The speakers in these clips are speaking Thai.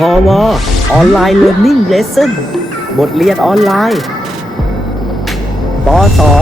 พอวออนไลน์เรียน i ิ g งเลส o นบทเรียนออนไลน์ป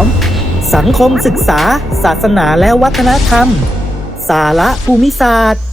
.2 สังคมศึกษา ศาสนาและวัฒนธรรม สาระภูมิศาสตร์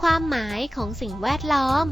ความหมายของสิ่งแวดล้อม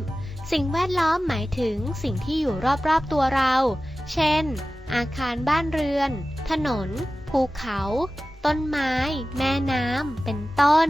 สิ่งแวดล้อมหมายถึงสิ่งที่อยู่รอบๆตัวเรา เช่น อาคารบ้านเรือน ถนน ภูเขา ต้นไม้ แม่น้ำ เป็นต้น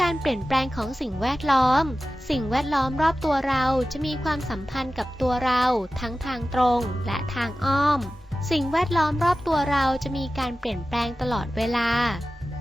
การเปลี่ยนแปลงของสิ่งแวดล้อม สิ่งแวดล้อมรอบตัวเราจะมีความสัมพันธ์กับตัวเรา ทั้งทางตรงและทางอ้อม สิ่งแวดล้อมรอบตัวเราจะมีการเปลี่ยนแปลงตลอดเวลา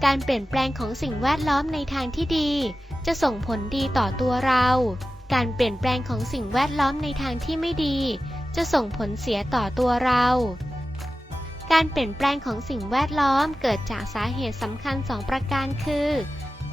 การเปลี่ยนแปลงของสิ่งแวดล้อมในทางที่ดี จะส่งผลดีต่อตัวเรา การเปลี่ยนแปลงของสิ่งแวดล้อมในทางที่ไม่ดี จะส่งผลเสียต่อตัวเรา การเปลี่ยนแปลงของสิ่งแวดล้อมเกิดจากสาเหตุสำคัญ 2 ประการคือ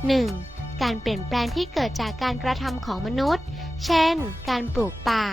1. การเปลี่ยนแปลงที่เกิดจากการกระทำของมนุษย์ เช่น การปลูกป่า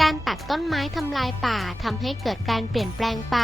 การตัดต้นไม้ทำลายป่าทำให้เกิดการเปลี่ยนแปลงไป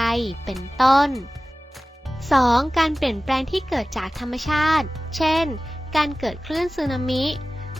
เป็นต้น 2. การเปลี่ยนแปลงที่เกิดจากธรรมชาติ เช่น การเกิดคลื่นสึนามิ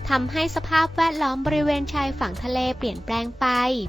ทำให้สภาพแวดล้อมบริเวณชายฝั่งทะเลเปลี่ยนแปลงไป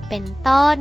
เป็นต้น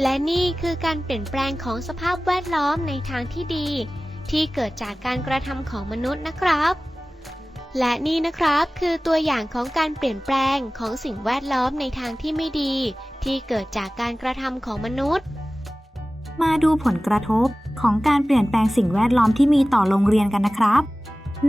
และนี่คือการเปลี่ยนแปลงของสภาพแวดล้อมในทางที่ดี ที่เกิดจากการกระทำของมนุษย์นะครับ และนี่นะครับคือตัวอย่างของการเปลี่ยนแปลงของสิ่งแวดล้อมในทางที่ไม่ดี ที่เกิดจากการกระทำของมนุษย์ มาดูผลกระทบของการเปลี่ยนแปลงสิ่งแวดล้อมที่มีต่อโรงเรียนกันนะครับ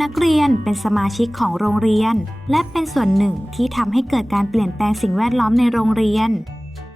นักเรียนเป็นสมาชิกของโรงเรียน และเป็นส่วนหนึ่งที่ทำให้เกิดการเปลี่ยนแปลงสิ่งแวดล้อมในโรงเรียน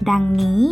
ดังนี้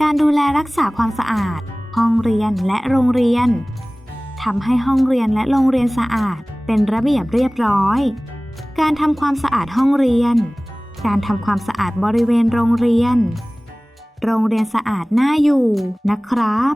การดูแลรักษาความสะอาด ห้องเรียนและโรงเรียนทำให้ห้องเรียนและโรงเรียนสะอาด เป็นระเบียบเรียบร้อย การทำความสะอาดห้องเรียน การทำความสะอาดบริเวณโรงเรียน โรงเรียนสะอาดน่าอยู่นะครับ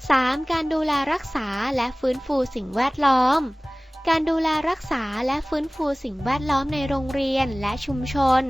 3. การดูแลรักษาและฟื้นฟูสิ่งแวดล้อม การดูแลรักษาและฟื้นฟูสิ่งแวดล้อมในโรงเรียนและชุมชน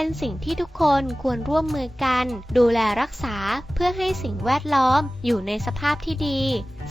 เป็นสิ่งที่ทุกคนควรร่วมมือกัน ดูแลรักษาเพื่อให้สิ่งแวดล้อมอยู่ในสภาพที่ดี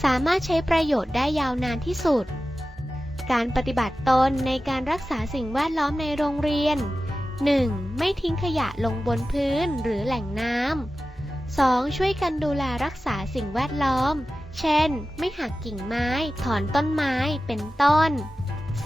สามารถใช้ประโยชน์ได้ยาวนานที่สุด การปฏิบัติตนในการรักษาสิ่งแวดล้อมในโรงเรียน 1. ไม่ทิ้งขยะลงบนพื้นหรือแหล่งน้ำ 2. ช่วยกันดูแลรักษาสิ่งแวดล้อม เช่น ไม่หักกิ่งไม้ ถอนต้นไม้ เป็นต้น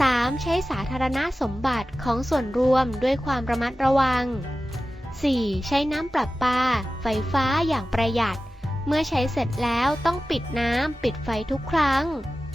3. ใช้สาธารณสมบัติของส่วนรวมด้วยความระมัดระวัง 4. ใช้น้ำประปา ไฟฟ้าอย่างประหยัด เมื่อใช้เสร็จแล้วต้องปิดน้ำปิดไฟทุกครั้ง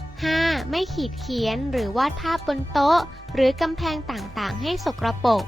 5. ไม่ขีดเขียนหรือวาดภาพบนโต๊ะ หรือกำแพงต่างๆ ให้สกรปรก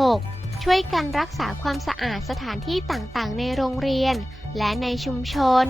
6. ช่วยกันรักษาความสะอาดสถานที่ต่างๆ ในโรงเรียน และในชุมชน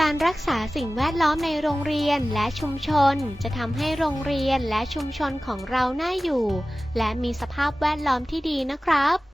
การรักษาสิ่งแวดล้อมในโรงเรียนและชุมชน จะทำให้โรงเรียนและชุมชนของเราน่าอยู่ และมีสภาพแวดล้อมที่ดีนะครับ